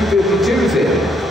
5252s in.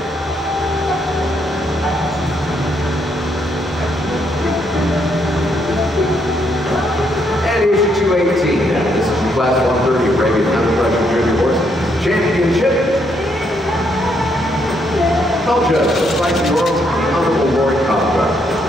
Class 130 Arabian Hunter Freshman Junior Horse Championship. Help judge, despite the Honorable Lori Cobb.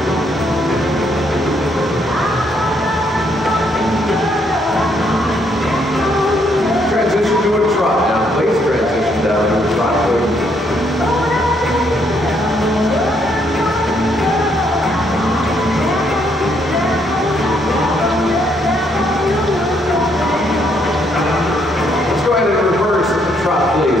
please.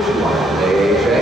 AHA.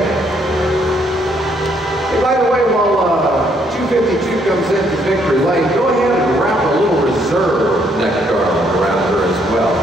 Hey, by the way, while uh, 252 comes into Victory Lane, go ahead and wrap a little reserve neck garland around her as well.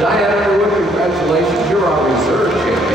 Diana congratulations, you're our reserve champion.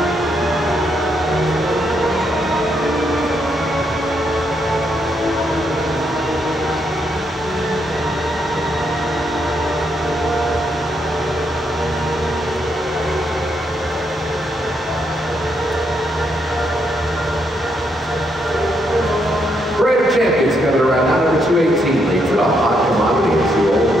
champions coming around. Now number 218 leads it a Hot commodity is the old.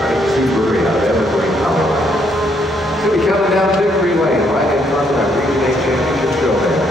Right, two brewery out of Evergreen, Colorado. It's going to be coming down victory lane right in front of that Region 8 championship show there.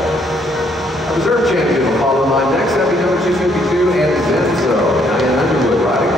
reserve champion will follow line next. That'll be number 252 and Zenzo. Diane Underwood riding.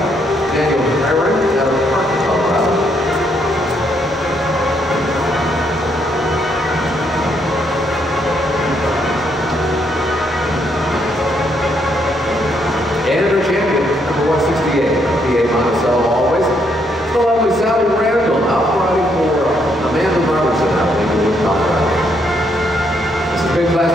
Daniel